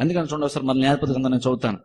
అందుకని చూడండి ఒకసారి మన న్యాయపతి కింద నేను చదువుతాను.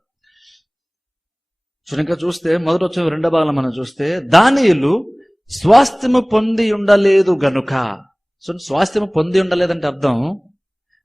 ఇంకా చూస్తే మొదట వచ్చిన రెండో భాగంలో మనం చూస్తే దానియులు స్వాస్థ్యము పొంది ఉండలేదు గనుక. సో స్వాస్థ్యము పొంది ఉండలేదంటే అర్థం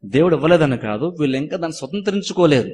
దేవుడు ఇవ్వలేదని కాదు వీళ్ళు ఇంకా దాన్ని స్వతంత్రించుకోలేదు.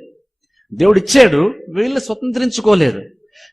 దేవుడు ఇచ్చాడు వీళ్ళు స్వతంత్రించుకోలేదు.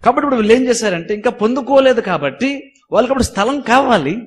కాబట్టి ఇప్పుడు వీళ్ళు ఏం చేశారంటే ఇంకా పొందుకోలేదు కాబట్టి వాళ్ళకి అప్పుడు స్థలం కావాలి.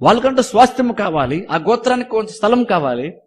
వాళ్ళకంటూ స్వాస్థ్యం కావాలి ఆ గోత్రానికి కొంచెం స్థలం కావాలి.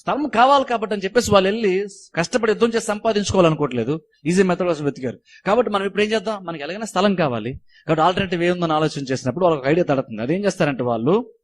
స్థలం కావాలి కాబట్టి అని చెప్పేసి వాళ్ళు వెళ్ళి కష్టపడి యుద్ధం చేసి సంపాదించుకోవాలనుకోవట్లేదు. ఈజీ మెథడ్ కోసం వెతికారు. కాబట్టి మనం ఇప్పుడు ఏం చేద్దాం? మనకి ఎలాగైనా స్థలం కావాలి. కాబట్టి ఆల్టర్నేటివ్ ఏముందని ఆలోచన చేసినప్పుడు వాళ్ళకి ఐడియా తడుతుంది. అదేం చేస్తారంటే వాళ్ళు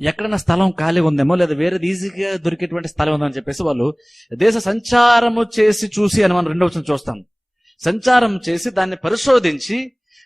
ఎక్కడైనా స్థలం ఖాళీ ఉందేమో లేదా వేరేది ఈజీగా దొరికేటువంటి స్థలం ఉందని చెప్పేసి వాళ్ళు దేశ సంచారము చేసి చూసి అని మనం రెండవ చూస్తాం. సంచారం చేసి దాన్ని పరిశోధించి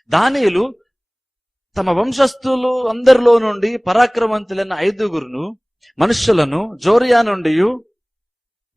దానిలు తమ వంశస్థులు అందరిలో నుండి పరాక్రమవంతులైన ఐదుగురును మనుషులను జోరియా నుండి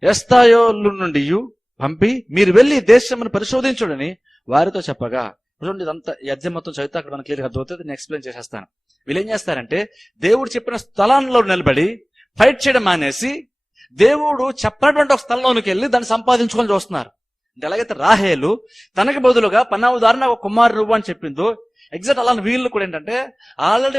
ఎస్తాయోలు నుండి పంపి మీరు వెళ్ళి దేశమును పరిశోధించుడని వారితో చెప్పగా చూడండి ఇదంతా యజ్ఞం మొత్తం చదివితే అక్కడ మనకి క్లియర్గా అర్థమవుతుంది. నేను ఎక్స్ప్లెయిన్ చేసేస్తాను. వీళ్ళు ఏం చేస్తారంటే దేవుడు చెప్పిన స్థలంలో నిలబడి ఫైట్ చేయడం మానేసి దేవుడు చెప్పినటువంటి ఒక స్థలంలోనికి వెళ్ళి దాన్ని సంపాదించుకొని చూస్తున్నారు. అంటే ఎలాగైతే రాహేలు తనకి బదులుగా పన్నావు ఒక కుమారు నువ్వు అని చెప్పిందో ఎగ్జాక్ట్ అలా వీళ్ళు కూడా ఏంటంటే ఆల్రెడీ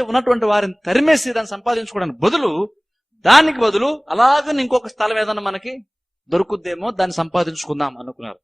ఉన్నటువంటి వారిని తరిమేసి దాన్ని సంపాదించుకోవడానికి బదులు దానికి బదులు అలాగని ఇంకొక స్థలం ఏదన్నా మనకి దొరుకుద్దేమో దాన్ని సంపాదించుకుందాం అనుకున్నారు.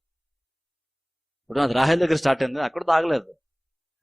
ఇప్పుడు అది రాహేల్ దగ్గర స్టార్ట్ అయింది అక్కడ తాగలేదు.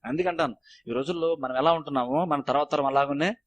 అందుకంటాను ఈ రోజుల్లో మనం ఎలా ఉంటున్నామో మన తర్వాత తరం అలాగనే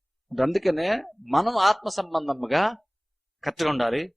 అందుకనే మనం ఆత్మ సంబంధముగా కరెక్ట్గా ఉండాలి.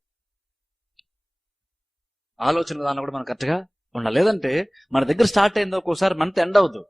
ఆలోచన విధానం కూడా మనం కరెక్ట్గా ఉండాలి. లేదంటే మన దగ్గర స్టార్ట్ అయిందో ఒక్కోసారి మనతో ఎండ్ అవ్వదు.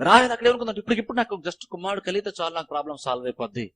రాహేల్ అక్కడ ఏమనుకుందంటే ఇప్పటికిప్పుడు నాకు జస్ట్ కుమారుడు కలిగితే చాలు నాకు ప్రాబ్లం సాల్వ్ అయిపోద్ది.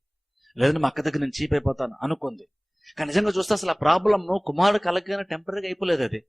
లేదని మా అక్క దగ్గర నేను చీప్ అయిపోతాను అనుకుంది. కానీ నిజంగా చూస్తే అసలు ఆ ప్రాబ్లమ్ కుమారుడు కలగగానే టెంపరీగా అయిపోలేదు అది.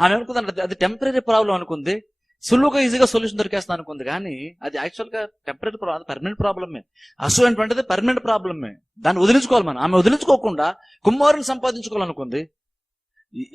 ఆమె అనుకుందంటే అది టెంపరీ ప్రాబ్లం అనుకుంది. సులువుగా ఈజీగా సొల్యూషన్ దొరికేస్తాను అనుకుంది. కానీ అది యాక్చువల్గా టెంపరీ ప్రాబ్లం పర్మనెంట్ ప్రాబ్లమే అసూ అటువంటిది పర్మనెంట్ ప్రాబ్లమే దాన్ని వదిలించుకోవాలి మనం. ఆమె వదిలించుకోకుండా కుమారుని సంపాదించుకోవాలనుకుంది.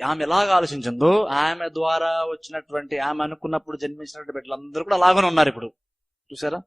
ఆమె ఎలాగ ఆలోచించిందో ఆమె ద్వారా వచ్చినటువంటి ఆమె అనుకున్నప్పుడు జన్మించినటువంటి బిడ్డలందరూ కూడా అలాగనే ఉన్నారు ఇప్పుడు. చూసారా?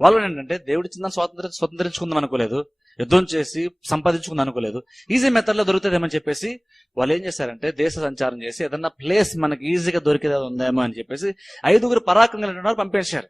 వాళ్ళు ఏంటంటే దేవుడి చిన్న స్వాతంత్ర స్వతంత్రించుకుందాం అనుకోలేదు. యుద్ధం చేసి సంపాదించుకుందాం అనుకోలేదు. ఈజీ మెథడ్లో దొరుకుతుందేమని చెప్పేసి వాళ్ళు ఏం చేశారంటే దేశ సంచారం చేసి ఏదన్నా ప్లేస్ మనకి ఈజీగా దొరికేది ఉందేమో అని చెప్పేసి ఐదుగురు పరాక్రమంగా పంపించారు.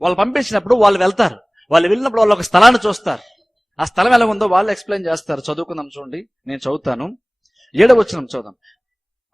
వాళ్ళు పంపించినప్పుడు వాళ్ళు వెళ్తారు. వాళ్ళు వెళ్ళినప్పుడు వాళ్ళు ఒక స్థలాన్ని చూస్తారు. ఆ స్థలం ఎలా ఉందో వాళ్ళు ఎక్స్ప్లెయిన్ చేస్తారు. చదువుకుందాం చూడండి నేను చదువుతాను. ఏడవ వచనం చదుదాం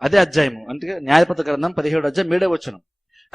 అదే అధ్యాయము. అంటే న్యాయపత్ర గ్రంథం పదిహేడు అధ్యాయం ఏడవ వచ్చినాం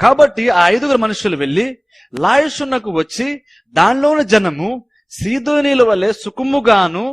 కాబట్టి ఆ ఐదుగురు మనుషులు వెళ్ళి లాయుషునకు వచ్చి దానిలోని జనము సీదోనీల వలె సుఖముగాను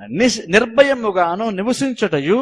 నిస్- నిర్భయముగాను నివసించుటయు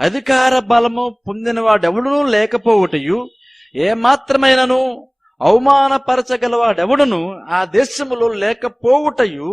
అధికార బలము పొందిన వాడెవడునూ లేకపోవుటయు ఏమాత్రమైనను అవమానపరచగలవాడెవడును ఆ దేశములో లేకపోవుటయు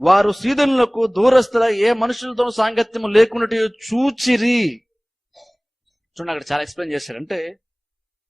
వారు సీదనులకు దూరస్తుల ఏ మనుషులతో సాంగత్యము లేకున్నట్టు చూచిరి. చూడండి అక్కడ చాలా ఎక్స్ప్లెయిన్ చేశారు అంటే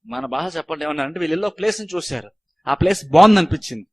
మన భాష చెప్పండి ఏమన్నా అంటే వీళ్ళు ఒక ప్లేస్ని చూశారు. ఆ ప్లేస్ బాగుంది అనిపించింది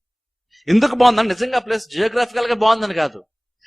ఎందుకు బాగుందని నిజంగా ప్లేస్ జియోగ్రఫికల్గా బాగుందని కాదు.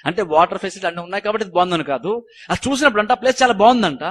అంటే వాటర్ ఫెసిలిటీ అన్ని ఉన్నాయి కాబట్టి ఇది బాగుందని కాదు. అది చూసినప్పుడు అంటే ఆ ప్లేస్ చాలా బాగుందంట.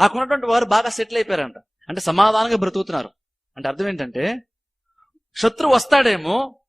అక్కడ ఉన్నటువంటి వారు బాగా సెటిల్ అయిపోయారంట. అంటే సమాధానంగా బ్రతుకుతున్నారు. అంటే అర్థం ఏంటంటే శత్రువు వస్తాడేమో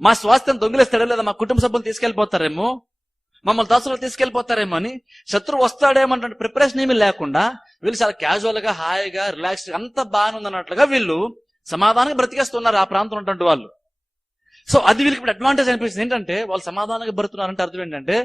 మా స్వాస్థ్యం దొంగిలిస్తాడో లేదా మా కుటుంబ సభ్యులు తీసుకెళ్ళిపోతారేమో మమ్మల్ని దాసులు తీసుకెళ్ళిపోతారేమో అని శత్రువు వస్తాడేమో ప్రిపరేషన్ ఏమీ లేకుండా వీళ్ళు చాలా క్యాజువల్గా హాయిగా రిలాక్స్ అంత బాగానే ఉందన్నట్లుగా వీళ్ళు సమాధానంగా బ్రతికేస్తున్నారు ఆ ప్రాంతం ఉన్నటువంటి వాళ్ళు. సో అది వీళ్ళకి ఇప్పుడు అడ్వాంటేజ్ అనిపిస్తుంది. ఏంటంటే వాళ్ళు సమాధానంగా బ్రతున్నారంటే అర్థం ఏంటంటే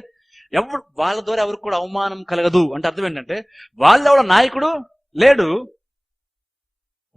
ఎవరు వాళ్ళ ద్వారా ఎవరికి కూడా అవమానం కలగదు అంటే అర్థం ఏంటంటే వాళ్ళెవడ నాయకుడు లేడు.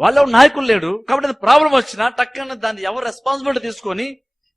వాళ్ళెవడ నాయకుడు లేడు. కాబట్టి అది ప్రాబ్లం వచ్చినా టక్కన దాన్ని ఎవరు రెస్పాన్సిబిలిటీ తీసుకొని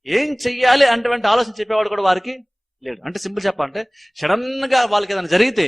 ఏం చెయ్యాలి అంటే ఆలోచన చెప్పేవాడు కూడా వారికి లేడు అంటే సింపుల్ చెప్పాలంటే సడన్గా వాళ్ళకి ఏదైనా జరిగితే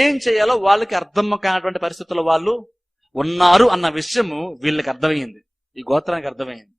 ఏం చేయాలో వాళ్ళకి అర్థం కానటువంటి పరిస్థితుల్లో వాళ్ళు ఉన్నారు అన్న విషయము వీళ్ళకి అర్థమైంది ఈ గోత్రానికి అర్థమైంది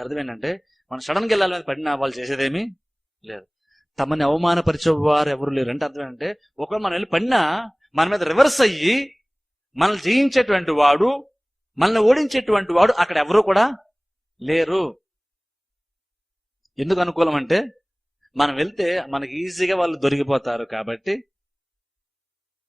అర్థం ఏంటంటే మనం సడన్గా వెళ్ళాలి మీద పడినా వాళ్ళు చేసేదేమీ లేదు. తమని అవమానపరిచేవారు ఎవరు లేరు. అంటే అర్థం ఏంటంటే ఒకవేళ మనం వెళ్ళి పడినా మన మీద రివర్స్ అయ్యి మనల్ని జయించేటువంటి వాడు మనల్ని ఓడించేటువంటి వాడు అక్కడ ఎవరు కూడా లేరు. ఎందుకు అనుకూలం అంటే మనం వెళ్తే మనకి ఈజీగా వాళ్ళు దొరికిపోతారు కాబట్టి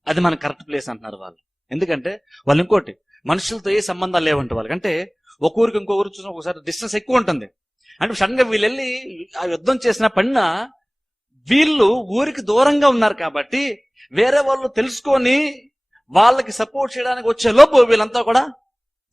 అది మన కరెక్ట్ ప్లేస్ అంటున్నారు వాళ్ళు. ఎందుకంటే వాళ్ళు ఇంకోటి మనుషులతో ఏ సంబంధాలు లేవంట వాళ్ళకి. అంటే ఒక ఊరికి ఇంకో ఊరికి చూసిన ఒకసారి డిస్టెన్స్ ఎక్కువ ఉంటుంది. అంటే సడన్గా వీళ్ళు వెళ్ళి ఆ యుద్ధం చేసిన పడినా వీళ్ళు ఊరికి దూరంగా ఉన్నారు కాబట్టి వేరే వాళ్ళు తెలుసుకొని వాళ్ళకి సపోర్ట్ చేయడానికి వచ్చే లోపు వీళ్ళంతా కూడా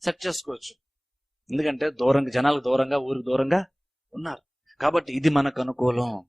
సెట్ చేసుకోవచ్చు. ఎందుకంటే దూరంగా జనాలకు దూరంగా ఊరికి దూరంగా ఉన్నారు. కాబట్టి ఇది మనకు అనుకూలం.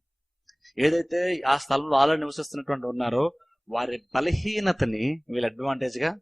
ఏదైతే ఆ స్థలంలో ఆల్రెడీ నివసిస్తున్నటువంటి ఉన్నారో వారి బలహీనతని వీళ్ళు అడ్వాంటేజ్గా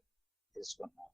తీసుకున్నారు.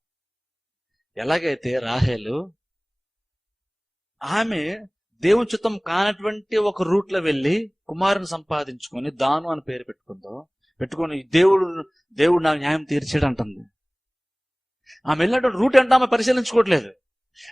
ఎలాగైతే రాహేలు ఆమె దేవుని చిత్తం కానటువంటి ఒక రూట్లో వెళ్ళి కుమారుని సంపాదించుకొని దాను అని పేరు పెట్టుకుందో పెట్టుకొని దేవుడు దేవుడు నా న్యాయం తీర్చాడు అంటుంది ఆమె వెళ్ళినటువంటి రూట్ అంటే ఆమె పరిశీలించుకోవట్లేదు.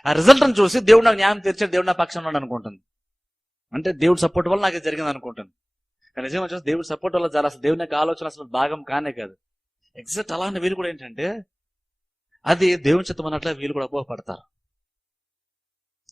ఆ రిజల్ట్ అని చూసి దేవుడు నాకు న్యాయం తీర్చాడు దేవుడు నా పక్షంలో ఉన్నాడు అనుకుంటుంది. అంటే దేవుడు సపోర్ట్ వల్ల నాకు ఇది జరిగింది అనుకుంటుంది. కానీ నిజంగా చూస్తే దేవుడి సపోర్ట్ వల్ల చాలా అసలు దేవుని యొక్క ఆలోచన అసలు భాగం కానే కాదు. ఎగ్జాక్ట్ అలానే వీళ్ళు కూడా ఏంటంటే అది దేవుని చిత్తం అన్నట్లే వీళ్ళు కూడా ఉపయోగపడతారు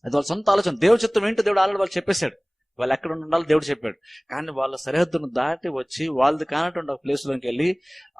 అది వాళ్ళ సొంత ఆలోచన. దేవుడి చిత్తం ఏంటో దేవుడు ఆల్రెడీ వాళ్ళు చెప్పేశాడు. వాళ్ళు ఎక్కడ ఉండాలో దేవుడు చెప్పాడు. కానీ వాళ్ళ సరిహద్దును దాటి వచ్చి వాళ్ళది కానటువంటి ఒక ప్లేస్లోకి వెళ్ళి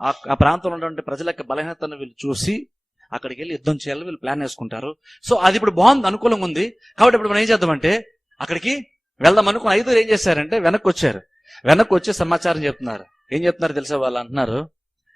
ఆ ఆ ప్రాంతంలో ఉన్నటువంటి ప్రజల యొక్క బలహీనతను వీళ్ళు చూసి అక్కడికి వెళ్ళి యుద్ధం చేయాలని వీళ్ళు ప్లాన్ వేసుకుంటారు. సో అది ఇప్పుడు బాగుంది అనుకూలంగా ఉంది. కాబట్టి ఇప్పుడు మనం ఏం చేద్దామంటే అక్కడికి వెళ్దాం అనుకుని ఐదుగురు ఏం చేశారంటే వెనక్కి వచ్చారు. వెనక్కి వచ్చి సమాచారం చెప్తున్నారు. ఏం చెప్తున్నారు తెలుసా వాళ్ళు అంటున్నారు?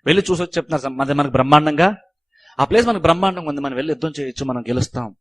వెళ్ళి చూసి వచ్చి చెప్తున్నారు "సమ్- అది మనకు బ్రహ్మాండంగా? ఆ ప్లేస్ మనకు బ్రహ్మాండంగా ఉంది. మనం వెళ్ళి యుద్ధం చేయొచ్చు మనం గెలుస్తాం.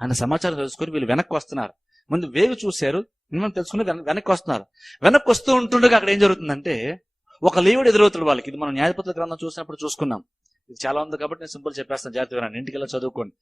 అనే సమాచారం తెలుసుకొని వీళ్ళు వెనక్కి వస్తున్నారు. ముందు వేగు చూశారు. మిమ్మల్ని తెలుసుకుని వెనక్కి వస్తున్నారు. వెనక్కి వస్తూ ఉంటుండగా అక్కడ ఏం జరుగుతుందంటే ఒక లేవుడు ఎదురవుతాడు వాళ్ళకి. ఇది మనం న్యాయపత్ర గ్రంథం చూసినప్పుడు చూసుకున్నాం. ఇది చాలా ఉంది కాబట్టి నేను సింపుల్ చెప్పేస్తాను. జాగ్రత్తగా రండి. ఇంటికి వెళ్ళి చదువుకోండి.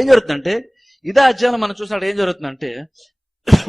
ఏం జరుగుతుందంటే ఇదే అధ్యాయం మనం చూసినప్పుడు ఏం జరుగుతుందంటే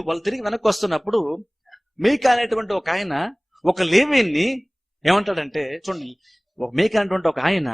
వాళ్ళు తిరిగి వెనక్కి వస్తున్నప్పుడు మేక అనేటువంటి ఒక ఆయన ఒక లేవీని ఏమంటాడంటే చూడండి ఒక మేక అనేటువంటి ఒక ఆయన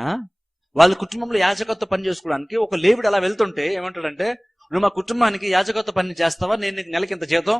వాళ్ళ కుటుంబంలో యాజకత్వ పని చేసుకోవడానికి ఒక లేవిడు అలా వెళ్తుంటే ఏమంటాడంటే నువ్వు మా కుటుంబానికి యాజకత్వ పని చేస్తావా? నేను నీకు నెలకి ఇంత జీతం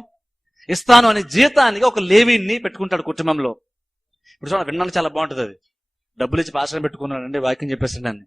ఇస్తాను అనే జీతానికి ఒక లేవీని పెట్టుకుంటాడు కుటుంబంలో. ఇప్పుడు చూడండి విన్నాను చాలా బాగుంటుంది అది. డబ్బులు ఇచ్చి పాసన పెట్టుకున్నాడండి వాక్యం చెప్పేసిండని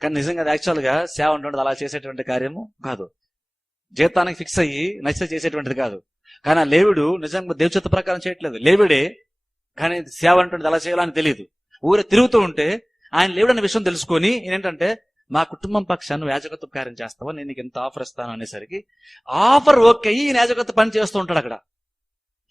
కానీ నిజంగా అది యాక్చువల్గా సేవ ఉంటుంది అలా చేసేటువంటి కార్యము కాదు. జీతానికి ఫిక్స్ అయ్యి నచ్చితే చేసేటువంటిది కాదు. కానీ ఆ లేవుడు నిజంగా దేవచిత్త ప్రకారం చేయట్లేదు. లేవుడే కానీ సేవ అంటుంది అలా చేయాలని తెలియదు ఊరే తిరుగుతూ ఉంటే ఆయన లేవుడు అనే విషయం తెలుసుకొని ఏంటంటే మా కుటుంబం పక్షాన్ని యాజకత్వ కార్యం చేస్తావా? నేను నీకు ఎంత ఆఫర్ ఇస్తాను? అనేసరికి ఆఫర్ ఓకే అయ్యి ఈయన యాజకత్వ పని చేస్తూ ఉంటాడు అక్కడ.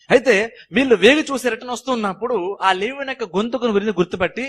అయితే వీళ్ళు వేగి చూసి రిటర్న్ వస్తున్నప్పుడు ఆ లేవిని యొక్క గొంతుకును విరిగి గుర్తుపట్టి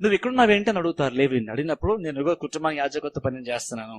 నువ్వు ఇక్కడున్నావేంటి అని అడుగుతారు. లేవిని అడిగినప్పుడు నేను కుటుంబానికి యాజకత్వ పని చేస్తున్నాను.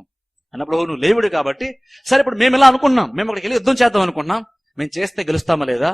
అన్నప్పుడు నువ్వు లేవుడు కాబట్టి సరే ఇప్పుడు మేము ఇలా అనుకున్నాం. మేము అక్కడికి వెళ్ళి యుద్ధం చేద్దాం అనుకున్నాం. మేము చేస్తే గెలుస్తామా లేదా?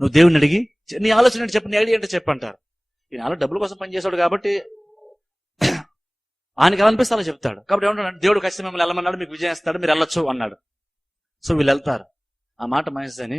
నువ్వు దేవుడిని అడిగి నీ ఆలోచన ఏంటి చెప్పు నీ ఐడియా ఏంటో చెప్పంటారు ఈయన ఆలో డబ్బుల కోసం పనిచేశాడు కాబట్టి ఆయనకి ఎలా అనిపిస్తే అలా చెప్తాడు. కాబట్టి ఏమంటాడు? దేవుడు ఖచ్చితంగా మిమ్మల్ని వెళ్ళమన్నాడు మీకు విజయం ఇస్తాడు మీరు వెళ్ళొచ్చు అన్నాడు. సో వీళ్ళు వెళ్తారు. ఆ మాట మహేష్ అని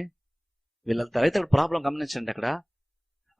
వీళ్ళు వెళ్తారు. అయితే అక్కడ ప్రాబ్లం గమనించండి అక్కడ.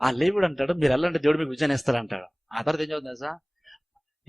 ఆ లేవుడు అంటాడు మీరు వెళ్ళండి దేవుడు మీకు విజయం ఇస్తాడు అంటాడు. ఆ తర్వాత ఏం చదువుతుంది సార్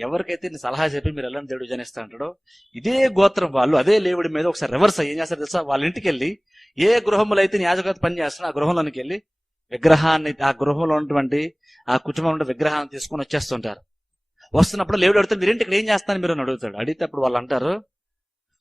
ఎవరికైతే నీ సలహా చెప్పి మీరు ఎలాంటి దేవుడు జనిస్తా అంటాడో ఇదే గోత్రం వాళ్ళు అదే లేవుడి మీద ఒకసారి రివర్స్ ఏం చేస్తారు తెలుసా? వాళ్ళ ఇంటికి వెళ్ళి ఏ గృహంలో అయితే నీ యాజకత్వ పని చేస్తున్నా ఆ గృహంలోనికి వెళ్ళి విగ్రహాన్ని ఆ గృహంలో ఉన్నటువంటి ఆ కుటుంబంలో ఉన్న విగ్రహాన్ని తీసుకొని వచ్చేస్తుంటారు. వస్తున్నప్పుడు లేవుడు అడుగుతాడు మీరేంటి ఇక్కడ ఏం చేస్తాను? మీరు అని అడుగుతాడు. అడిగితే అప్పుడు వాళ్ళు అంటారు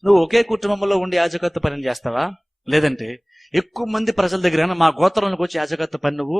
నువ్వు ఒకే కుటుంబంలో ఉండి యాజకత్వ పని చేస్తావా? లేదంటే ఎక్కువ మంది ప్రజల దగ్గర మా గోత్రంలోకి వచ్చి యాజకత్వ పని నువ్వు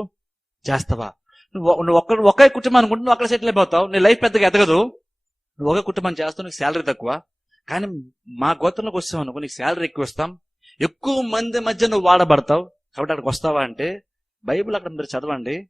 చేస్తావా? నువ్వు నువ్వు ఒక్క ఒకే కుటుంబం అనుకుంటే నువ్వు అక్కడ సెటిల్ అయిపోతావు. నీ లైఫ్ పెద్దగా ఎదగదు. నువ్వు ఒకే కుటుంబం చేస్తావు నీకు శాలరీ తక్కువ. కానీ మా గోత్రంలోకి వస్తావు అనుకో నీకు శాలరీ ఎక్కువ ఇస్తాం. ఎక్కువ మంది మధ్య నువ్వు వాడబడతావు. కాబట్టి అక్కడికి వస్తావా అంటే బైబిల్ అక్కడ మీరు చదవండి.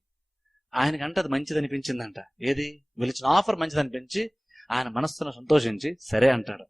ఆయనకంటే అది మంచిది అనిపించిందంట. ఏది? వీళ్ళిచ్చిన ఆఫర్ మంచిది అనిపించి ఆయన మనస్సును సంతోషించి సరే అంటాడు.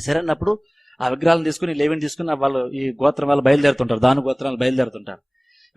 సరే అన్నప్పుడు ఆ విగ్రహాలను తీసుకుని లేవిని తీసుకుని వాళ్ళు ఈ గోత్రం వాళ్ళు బయలుదేరుతుంటారు. దాని గోత్రాలు బయలుదేరుతుంటారు.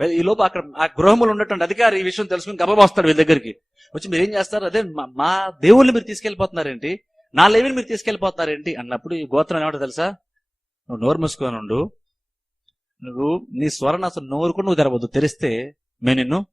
ఈ లోపు అక్కడ ఆ గృహములు ఉన్నటువంటి అధికారి ఈ విషయం తెలుసుకుని గబా వస్తాడు వీళ్ళ దగ్గరికి. వచ్చి మీరు ఏం చేస్తారు? అదే మా- మా దేవుళ్ళని మీరు తీసుకెళ్ళిపోతున్నారేంటి నా లేవిని మీరు తీసుకెళ్ళిపోతున్నారేంటి అన్నప్పుడు ఈ గోత్రం ఏమంటో తెలుసా? నువ్వు నోరు మూసుకొని ఉండు. నువ్వు నీ స్వరణ అసలు నోరు కూడా నువ్వు తెరవద్దు. తెరిస్తే మేము నిన్ను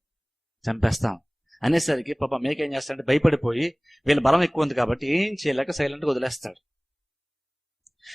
చంపేస్తాం. అనేసరికి పాప మేకేం చేస్తాడంటే భయపడిపోయి వీళ్ళ బలం ఎక్కువ ఉంది కాబట్టి ఏం చేయలేక సైలెంట్గా వదిలేస్తాడు.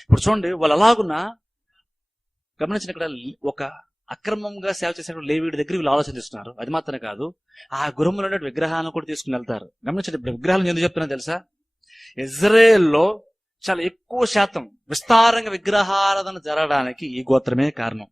ఇప్పుడు చూడండి వాళ్ళు అలాగున్నా గమనించిన ఇక్కడ ఒక అక్రమంగా సేవ చేసిన లేవీడి దగ్గర వీళ్ళు ఆలోచన చేస్తున్నారు అది మాత్రమే కాదు ఆ గృహంలో ఉండే విగ్రహాలను కూడా తీసుకుని వెళ్తారు. గమనించండి ఇప్పుడు విగ్రహాలను ఎందుకు చెప్తున్నా తెలుసా? ఇజ్రాయేల్లో చాలా ఎక్కువ శాతం విస్తారంగా విగ్రహారాధన జరగడానికి ఈ గోత్రమే కారణం.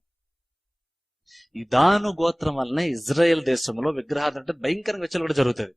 ఈ దాను గోత్రం వల్లనే ఇజ్రాయెల్ దేశంలో విగ్రహారాధన అంటే భయంకరంగా వచ్చేది కూడా జరుగుతుంది.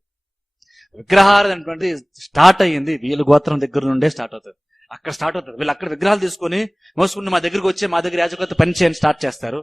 విగ్రహారాధన అంటే స్టార్ట్ అయ్యింది వీళ్ళ గోత్రం దగ్గర నుండే స్టార్ట్ అవుతుంది. అక్కడ స్టార్ట్ అవుతుంది. వీళ్ళు అక్కడ విగ్రహాలు తీసుకొని మోసుకుని మా దగ్గరకు వచ్చి మా దగ్గర యాజకత్వ పని చేయని స్టార్ట్ చేస్తారు.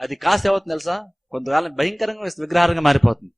అది కాస్త ఏమవుతుంది తెలుసా? కొంతకాలం భయంకరంగా విగ్రహారంగా మారిపోతుంది.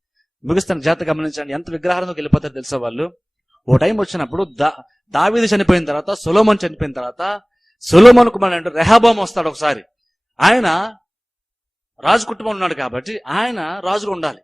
ముగిస్తాను జాత గమనించండి. ఎంత విగ్రహారంలోకి వెళ్ళిపోతారు తెలుసా వాళ్ళు? ఓ టైం వచ్చినప్పుడు దా దావీది చనిపోయిన తర్వాత సొలోమన్ చనిపోయిన తర్వాత సొలోమన్ కుమారుడు అంటే రెహాబామ్ వస్తాడు ఒకసారి. ఆయన రాజు కుటుంబం ఉన్నాడు కాబట్టి ఆయన రాజుగా ఉండాలి.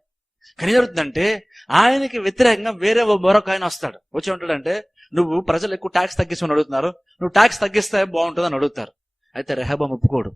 కానీ జరుగుతుందంటే ఆయనకి వ్యతిరేకంగా వేరే మరొక ఆయన వస్తాడు. వచ్చి ఉంటాడంటే నువ్వు ప్రజలు ఎక్కువ ట్యాక్స్ తగ్గించమని అడుగుతున్నారు. నువ్వు ట్యాక్స్ తగ్గిస్తే బాగుంటుందని అడుగుతారు. అయితే రెహాబామ్ ఒప్పుకోడు.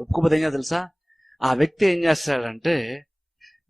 ఒప్పుకోపోతే ఏం తెలుసా? ఆ వ్యక్తి ఏం చేస్తాడంటే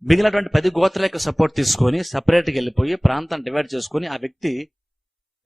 మిగిలినటువంటి పది గోత్రాల యొక్క సపోర్ట్ తీసుకొని సపరేట్గా వెళ్ళిపోయి ప్రాంతాన్ని డివైడ్ చేసుకొని ఆ వ్యక్తి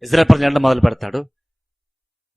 ఇజ్రాయల్ ప్రజలు ఎండ మొదలు పెడతాడు.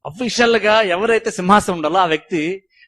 అఫీషియల్గా ఎవరైతే సింహాసనం ఉండాలో ఆ వ్యక్తి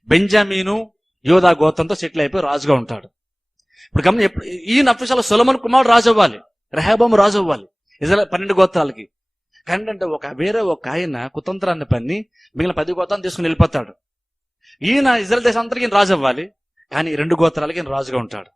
బెంజామీను యోధా గోత్రంతో సెటిల్ అయిపోయి రాజుగా ఉంటాడు. ఇప్పుడు గమని ఈయన అఫీషియల్ సులమన్ కుమారుడు రాజు అవ్వాలి రెహాబాము రాజు అవ్వాలి ఇజ్రాయల్ పన్నెండు గోత్రాలకి. కానీ అంటే ఒక వేరే ఒక ఆయన కుతంత్రాన్ని పన్ని మిగిలిన పది గోత్రాన్ని తీసుకుని వెళ్ళిపోతాడు. ఈయన ఇజ్రాయల్ దేశం అంతటికి రాజు అవ్వాలి కానీ రెండు గోత్రాలకి రాజుగా ఉంటాడు.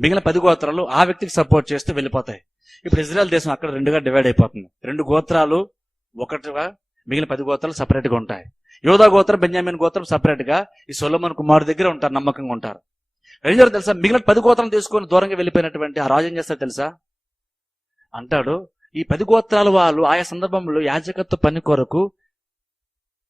మిగిలిన పది గోత్రాలు ఆ వ్యక్తికి సపోర్ట్ చేస్తూ వెళ్ళిపోతాయి. ఇప్పుడు ఇజ్రాయల్ దేశం అక్కడ రెండుగా డివైడ్ అయిపోతుంది. రెండు గోత్రాలు ఒకటిగా మిగిలిన పది గోత్రాలు సపరేట్గా ఉంటాయి. యోధా గోత్రం బెంజామిన్ గోత్రం సపరేట్గా ఈ సొలమన్ కుమార్ దగ్గర ఉంటారు నమ్మకంగా ఉంటారు. ఏం తెలుసా? మిగిలిన పది గోత్రం తీసుకొని దూరంగా వెళ్ళిపోయినటువంటి ఆ రాజు ఏం చేస్తారు తెలుసా? అంటాడు ఈ పది గోత్రాల వాళ్ళు ఆయా సందర్భంలో యాజకత్వ పని కొరకు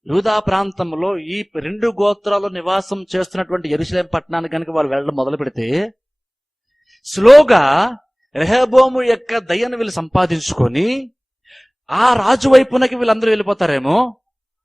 యూదా ప్రాంతంలో ఈ రెండు గోత్రాలు నివాసం చేస్తున్నటువంటి ఎరుసలేం పట్టణానికి కనుక వాళ్ళు వెళ్ళడం మొదలు పెడితే స్లోగా రెహబోము యొక్క దయ్యను వీళ్ళు సంపాదించుకొని ఆ రాజు వైపునకి వీళ్ళందరూ వెళ్ళిపోతారేమో.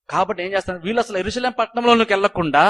కాబట్టి ఏం చేస్తాను? వీళ్ళు అసలు ఎరుసలేం పట్టణంలోకి వెళ్ళకుండా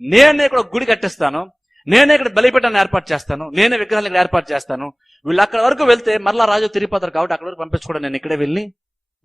నేనే ఇక్కడ గుడి కట్టిస్తాను నేనే ఇక్కడ బలిపీఠాన్ని ఏర్పాటు చేస్తాను నేనే విగ్రహాలు ఇక్కడ ఏర్పాటు చేస్తాను. వీళ్ళు అక్కడ వరకు వెళ్తే మరలా రాజు తిరిగిపోతారు కాబట్టి అక్కడ వరకు పంపించుకోవడం నేను ఇక్కడే వెళ్ళి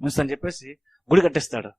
ఉంచుతాను చెప్పేసి గుడి కట్టిస్తాడు.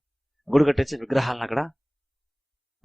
గుడి కట్టించి విగ్రహాలను అక్కడ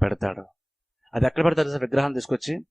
పెడతాడు. అది ఎక్కడ పెడతాడు విగ్రహాన్ని తీసుకొచ్చి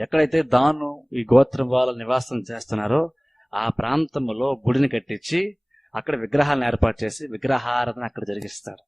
ఎక్కడైతే దాను ఈ గోత్రం వాళ్ళ నివాసం చేస్తున్నారో ఆ ప్రాంతంలో గుడిని కట్టించి అక్కడ విగ్రహాలను ఏర్పాటు చేసి విగ్రహారాధన అక్కడ జరిగిస్తాడు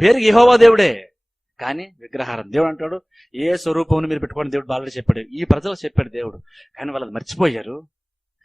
పేరు యహోవా దేవుడే. కానీ విగ్రహారం దేవుడు అంటాడు ఏ స్వరూపమును మీరు పెట్టుకోండి దేవుడు బాగా చెప్పాడు. ఈ ప్రజలు చెప్పాడు దేవుడు. కానీ వాళ్ళు మర్చిపోయారు.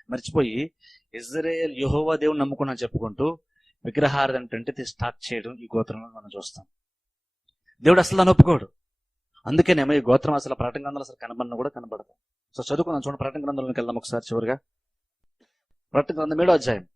మర్చిపోయి ఇజ్రాయేల్ యహోవా దేవుడు నమ్ముకున్నాను చెప్పుకుంటూ విగ్రహారాధన అంటే స్టార్ట్ చేయడం ఈ గోత్రంలో మనం చూస్తాం. దేవుడు అసలు దాన్ని ఒప్పుకోడు. అందుకేనేమో ఈ గోత్రం అసలు ప్రకటన గ్రంథాలు అసలు కనబడిన కూడా కనబడదు. సో చదువుకున్నాను చూడండి ప్రకటన గ్రంథంలోకి వెళ్దాం ఒకసారి చివరిగా. ప్రకటన గ్రంథం ఏడో అధ్యాయం.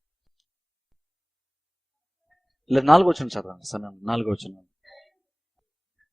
లేదు నాలుగో వచ్చిన చదవండి. సమయం నాలుగో వచ్చిన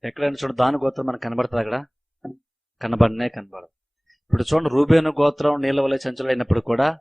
ఎక్కడైనా చూడండి దాని గోత్రం మనకు కనబడుతుంది అక్కడ? కనబడనే కనబడదు. ఇప్పుడు చూడండి రూబేను గోత్రం నీళ్ళ వల్ల చంచలైనప్పుడు కూడా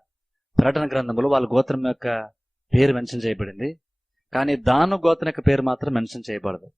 ప్రకటన గ్రంథంలో వాళ్ళ గోత్రం యొక్క పేరు మెన్షన్ చేయబడింది. కానీ దాను గోత్రం యొక్క పేరు మాత్రం మెన్షన్ చేయబడదు.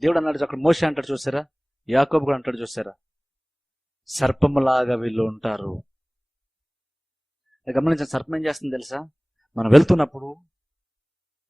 దేవుడు అన్నాడు అక్కడ మోస అంటాడు చూసారా? యాకోబు కూడా అంటాడు చూసారా? సర్పములాగా వీళ్ళు ఉంటారు. అది గమనించిన సర్పం ఏం చేస్తుంది తెలుసా? మనం వెళ్తున్నప్పుడు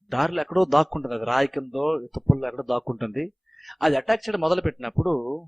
దారిలో ఎక్కడో దాక్కుంటుంది అది రాయి కిందో తుప్పుల్లో ఎక్కడో దాక్కుంటుంది. అది అటాక్ చేయడం మొదలు పెట్టినప్పుడు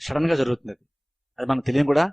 సడన్గా జరుగుతుంది అది. మనకు తెలియదు కూడా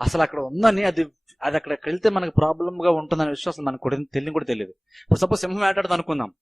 అసలు అక్కడ ఉందని అది అది అక్కడికి వెళ్తే మనకు ప్రాబ్లంగా ఉంటుందనే విషయం అసలు మనకు కూడా కూడా తెలియదు. ఇప్పుడు సపోజ్ సింహం వేటాడదు అనుకుందాం.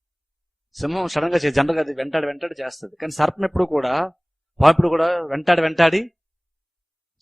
సింహం సడన్గా జనరల్గా అది వెంటాడి వెంటాడి చేస్తుంది. కానీ సర్పం ఎప్పుడు కూడా పాపుడు కూడా వెంటాడి వెంటాడి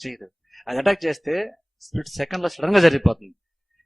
చేయదు. అది అటాక్ చేస్తే స్ప్లిట్ సెకండ్లో సడన్గా జరిగిపోతుంది.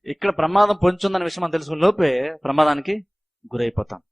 ఇక్కడ ప్రమాదం పొంచుందన్న విషయం మనం తెలుసుకున్న లోపే ప్రమాదానికి గురైపోతాం.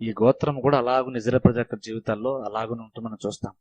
ఈ గోత్రం కూడా అలాగు నిజర ప్రజల జీవితాల్లో అలాగునే ఉంటుందని మనం చూస్తాం.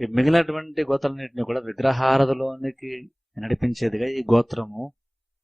ఈ మిగిలినటువంటి గోత్రాలన్నింటినీ కూడా విగ్రహారధలోనికి నడిపించేదిగా ఈ గోత్రము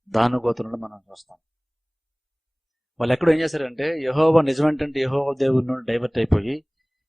దాను గోత్రంలో మనం చూస్తాం. వాళ్ళు ఎక్కడో ఏం చేశారంటే యహోవ నిజమేంటంటే యహోవ దేవుడి నుండి డైవర్ట్ అయిపోయి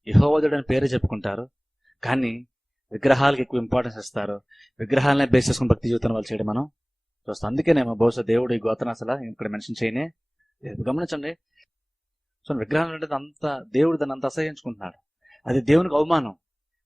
యహోవ దేవుడు అని పేరే చెప్పుకుంటారు. కానీ విగ్రహాలకు ఎక్కువ ఇంపార్టెన్స్ ఇస్తారు. విగ్రహాలనే బేస్ చేసుకుని భక్తి జీవితం వాళ్ళు చేయడం మనం చూస్తాం. అందుకేనేమో బహుశా దేవుడు ఈ గోత్రం అసలు ఇక్కడ మెన్షన్ చేయనే లేదు. గమనించండి. సో విగ్రహాలు అంటే అంత దేవుడు దాన్ని అంత అసహించుకుంటున్నాడు అది దేవునికి అవమానం.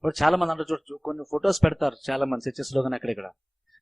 ఇప్పుడు చాలా మంది అంటే చూడొచ్చు కొన్ని ఫొటోస్ పెడతారు చాలా మంది చర్చెస్లో కానీ అక్కడ ఇక్కడ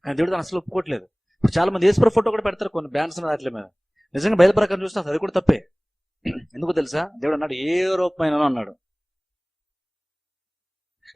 కానీ దేవుడు తను అసలు ఒప్పుకోవట్లేదు. ఇప్పుడు చాలా మంది ఏసుప్రో ఫోటో కూడా పెడతారు కొన్ని బ్యాన్స్ వాటి మీద. నిజంగా బయలు చూస్తే అది కూడా తప్పే. ఎందుకు తెలుసా? దేవుడు అన్నాడు ఏ రూపమైన అన్నాడు.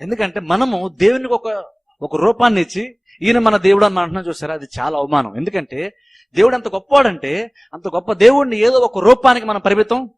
ఎందుకంటే మనము దేవునికి ఒక ఒక రూపాన్ని ఇచ్చి ఈయన మన దేవుడు అని అంటున్నా చూసారా? అది చాలా అవమానం. ఎందుకంటే దేవుడు అంత గొప్పవాడంటే అంత గొప్ప దేవుడిని ఏదో ఒక రూపానికి మనం పరిమితం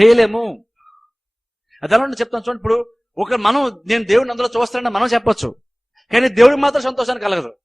చేయలేము. అది ఎలా చెప్తాను చూడండి. ఇప్పుడు ఒక మనం నేను దేవుడిని అందులో చూస్తానని మనం చెప్పొచ్చు. కానీ దేవుడికి మాత్రం సంతోషాన్ని కలగదు.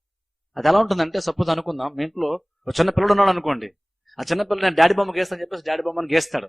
అది ఎలా ఉంటుందంటే సపోజ్ అనుకుందాం మీ ఇంట్లో ఒక చిన్న పిల్లడు ఉన్నాడు అనుకోండి. ఆ చిన్న పిల్లడు నేను డాడీ బొమ్మ గేస్తాను చెప్పేసి డాడీ బొమ్మను గేస్తాడు.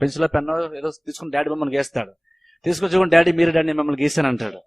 పెన్సిల్ పెన్ను ఏదో తీసుకుని డాడీ బొమ్మను గేస్తాడు. తీసుకొచ్చి డాడీ మీరు డాడీ మిమ్మల్ని గీసాను అంటాడు.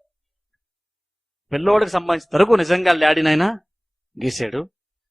పిల్లోడికి సంబంధించిన తరకు నిజంగా డాడీనైనా గీసాడు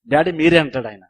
డాడీ మీరే అంటాడు ఆయన.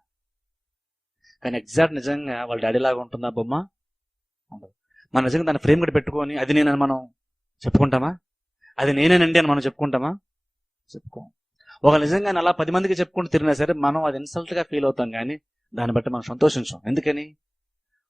కానీ ఎగ్జాక్ట్ నిజంగా వాళ్ళ డాడీ లాగా ఉంటుందా బొమ్మ? ఉండదు. మనం నిజంగా దాన్ని ఫ్రేమ్ కూడా పెట్టుకొని అది నేనని మనం చెప్పుకుంటామా? అది నేనేనండి అని మనం చెప్పుకుంటామా? చెప్పుకోం. ఒక నిజంగా అలా పది మందికి చెప్పుకుంటూ తిరిగినా సరే మనం అది ఇన్సల్ట్గా ఫీల్ అవుతాం కానీ దాన్ని బట్టి మనం సంతోషించాం. ఎందుకని?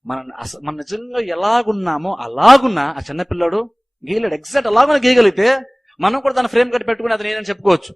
మనం అస- మనం నిజంగా ఎలాగున్నామో అలాగున్నా ఆ చిన్నపిల్లాడు గీయలేడు ఎగ్జాక్ట్ అలాగున్నా గీయగలిగితే మనం కూడా దాని ఫ్రేమ్ కట్టి పెట్టుకుని అది నేనని చెప్పుకోవచ్చు.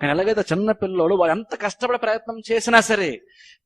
కానీ ఎలాగైతే చిన్న పిల్లోడు వాడు ఎంత కష్టపడే ప్రయత్నం చేసినా సరే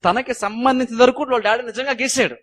తనకి సంబంధించిన వరకు వాళ్ళ డాడీ నిజంగా గీసాడు.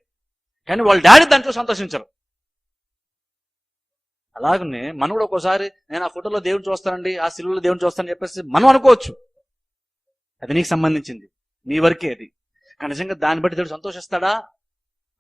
కానీ వాళ్ళ డాడీ దాంట్లో సంతోషించరు. అలాగనే మనం కూడా ఒకసారి నేను ఆ ఫోటోలో దేవుని చూస్తానండి ఆ సిలువలో దేవుని చూస్తానని చెప్పేసి మనం అనుకోవచ్చు. అది నీకు సంబంధించింది. నీ వరకే అది. కానీ నిజంగా దాన్ని బట్టి దేవుడు సంతోషిస్తాడా?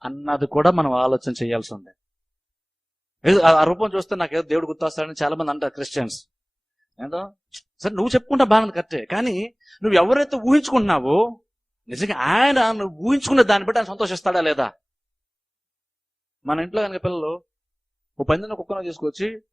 అన్నది కూడా మనం ఆలోచన చేయాల్సి ఉంది. ఆ- ఆ రూపం చూస్తే నాకు ఏదో దేవుడు గుర్తొస్తాడని చాలా మంది అంటారు క్రిస్టియన్స్. ఏంటో సరే నువ్వు చెప్పుకుంటా బాగుంది కరెక్టే. కానీ నువ్వు ఎవరైతే ఊహించుకుంటున్నావో నిజంగా ఆయన నువ్వు ఊహించుకున్న దాన్ని బట్టి ఆయన సంతోషిస్తాడా లేదా? మన ఇంట్లో కనుక పిల్లలు ఓ పందిన కుక్కను తీసుకొచ్చి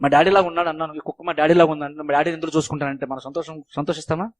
మా డాడీ లాగా ఉన్నాడు అన్నాను. ఈ కుక్క మా డాడీ లాగా ఉందంటే మా డాడీ ఎందుకు చూసుకుంటానంటే మనం సంతోషం సంతోషిస్తామా?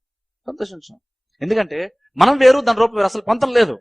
సంతోషించాం. ఎందుకంటే మనం వేరు దాని రూపం వేరు. అసలు పొంతం లేదు.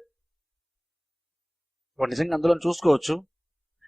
వాడు నిజంగా అందులో చూసుకోవచ్చు.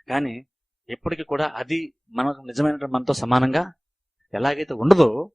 కానీ ఎప్పటికీ కూడా అది మనకు నిజమైన మనతో సమానంగా ఎలాగైతే ఉండదో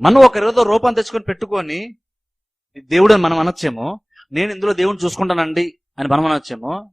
మనం ఒకరితో రూపం తెచ్చుకొని పెట్టుకొని దేవుడు అని మనం అనొచ్చేమో నేను ఇందులో దేవుని చూసుకుంటానండి అని మనం అనొచ్చేమో.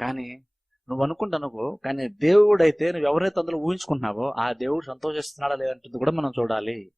కానీ నువ్వు అనుకుంటా కానీ దేవుడు అయితే నువ్వు ఎవరైతే అందులో ఊహించుకుంటున్నావో ఆ దేవుడు సంతోషిస్తున్నాడా లేదంటుంది కూడా మనం చూడాలి.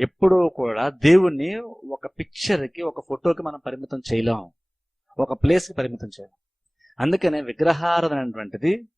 ఎప్పుడూ కూడా దేవుణ్ణి ఒక పిక్చర్కి ఒక ఫోటోకి మనం పరిమితం చేయలేం. ఒక ప్లేస్కి పరిమితం చేయలేం. అందుకనే విగ్రహారాధన అనేటువంటిది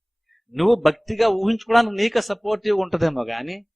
నువ్వు భక్తిగా ఊహించుకోవడానికి నీకు సపోర్టివ్ ఉంటుందేమో కానీ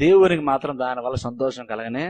దేవునికి మాత్రం దాని వల్ల సంతోషం కలగనే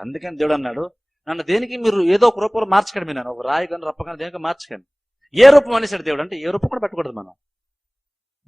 అందుకని దేవుడు అన్నాడు నన్ను దేనికి మీరు ఏదో ఒక రూపంలో మార్చకండి మీరు. నన్ను ఒక రాయి కానీ రప్ప కానీ దేనికి మార్చకండి. ఏ రూపం అనేసాడు దేవుడు? అంటే ఏ రూపం కూడా పెట్టకూడదు మనం.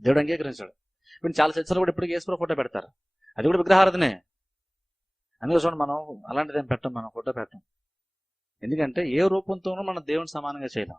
దేవుడు అంగీకరించాడు. ఇప్పుడు చాలా చర్చలు కూడా ఇప్పుడు ఏసుకున్న ఫోటో పెడతారు. అది కూడా విగ్రహారాధనే. అందుకే మనం అలాంటిది ఏం పెట్టం మనం ఫోటో పెట్టం. ఎందుకంటే ఏ రూపంతోనూ మనం దేవుని సమానంగా చేయలేం.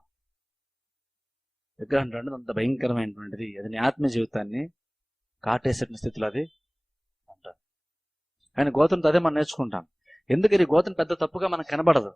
విగ్రహం రెండు అంత భయంకరమైనటువంటిది. అది నీ ఆత్మీయ జీవితాన్ని కాటేసిన స్థితిలో అది అంటారు కానీ గోతంతో అదే మనం నేర్చుకుంటాం. ఎందుకని? గోతం పెద్ద తప్పుగా మనకు కనబడదు.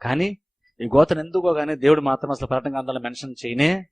కానీ ఈ గోతను ఎందుకో కానీ దేవుడు మాత్రం అసలు ప్రకటన గ్రంథాలు మెన్షన్ చేయనే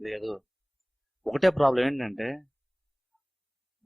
లేదు. ఒకటే ప్రాబ్లం ఏంటంటే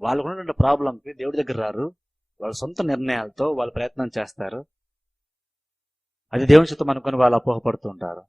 వాళ్ళకు ఉన్నటువంటి ప్రాబ్లంకి దేవుడి దగ్గర రారు. వాళ్ళ సొంత నిర్ణయాలతో వాళ్ళు ప్రయత్నం చేస్తారు. అది దేవుని చిత్తం అనుకుని వాళ్ళు అపోహపడుతూ ఉంటారు.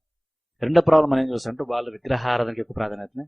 రెండో ప్రాబ్లం మనం ఏం చూస్తుంటే వాళ్ళు విగ్రహారాధనకి ఎక్కువ ప్రాధాన్యతని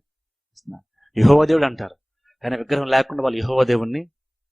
ఇస్తున్నారు. యహోవ దేవుడు అంటారు. కానీ విగ్రహం లేకుండా వాళ్ళు యహోవ దేవుణ్ణి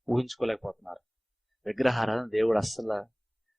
ఊహించుకోలేకపోతున్నారు. విగ్రహారాధన దేవుడు అస్సలు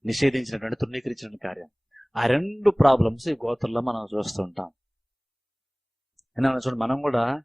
నిషేధించినటువంటి తృణీకరించినటువంటి కార్యం. ఆ రెండు ప్రాబ్లమ్స్ ఈ గోత్రంలో మనం చూస్తుంటాం. ఏమన్నా చూడండి మనం కూడా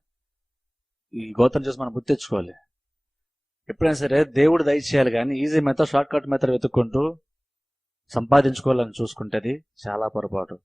ఈ గోత్రం చూసి మనం గుర్తు తెచ్చుకోవాలి ఎప్పుడైనా సరే దేవుడు దయచేయాలి కానీ easy method short cut method వెతుక్కుంటూ సంపాదించుకోవాలని చూసుకుంటేది చాలా పొరపాటు.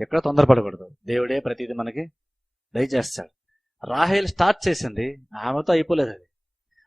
ఎక్కడ తొందరపడకూడదు. దేవుడే ప్రతిదీ మనకి దయచేస్తాడు రాహేల్ స్టార్ట్ చేసింది ఆమెతో అయిపోలేదు అది.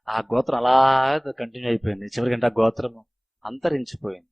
ఆ గోత్రం అలా కంటిన్యూ అయిపోయింది. చివరికి ఆ గోత్రం అంతరించిపోయింది.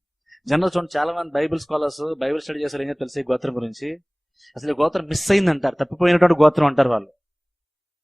జనరల్ చూడండి చాలా మంది బైబిల్ స్కాలర్స్ బైబిల్ స్టడీ చేస్తారు ఏం ఈ గోత్రం గురించి? అసలు ఈ గోత్రం మిస్ అయింది అంటారు తప్పిపోయినటువంటి గోత్రం అంటారు వాళ్ళు.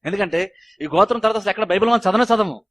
ఎందుకంటే ఈ గోత్రం తర్వాత అసలు ఎక్కడ బైబిల్ మనం చదవనే చదవము.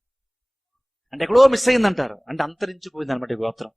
అంటే ఎక్కడో మిస్ అయింది అంటారు అంటే అంతరించిపోయింది అనమాట ఈ గోత్రం.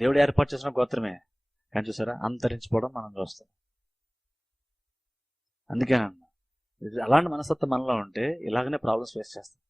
దేవుడు ఏర్పాటు చేసిన గోత్రమే. కానీ చూసారా? అంతరించిపోవడం మనం చూస్తాం. అందుకే ఇది అలాంటి మనస్తత్వం మనలో ఉంటే ఇలాగనే ప్రాబ్లమ్స్ ఫేస్ చేస్తాం.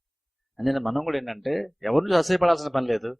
అందుకని మనం కూడా ఏంటంటే ఎవరిని అసహ్యపడాల్సిన పని లేదు.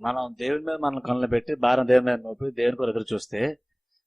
మనం దేవుని మీద మనం కళ్ళు పెట్టి భారం దేవుని మీద మోపి దేవుని కూడా ఎదురు చూస్తే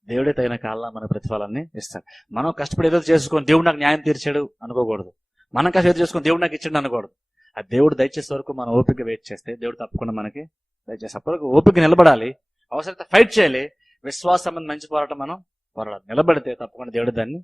దేవుడే తగిన కాలంలో మన ప్రతిఫలాన్ని ఇస్తాడు. మనం కష్టపడి ఏదో చేసుకొని దేవుడు నాకు న్యాయం తీర్చాడు అనుకోకూడదు. మనం కష్టం చేసుకొని దేవుడు నాకు ఇచ్చాడు అనకూడదు ఆ దేవుడు దయచేసే వరకు మనం ఓపిక వెయిట్ చేస్తే దేవుడు తప్పకుండా మనకి దయచేసి అప్పటికి ఓపిక నిలబడాలి. అవసరమైతే ఫైట్ చేయాలి. విశ్వాసం మంచి పోరాటం మనం పోరాడాలి. నిలబడితే తప్పకుండా దేవుడు దాన్ని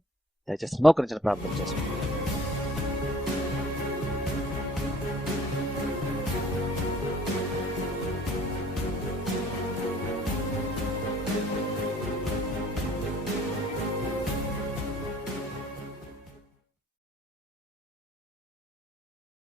దయచేసి మోకరించిన ప్రార్థన చేసుకుంటాం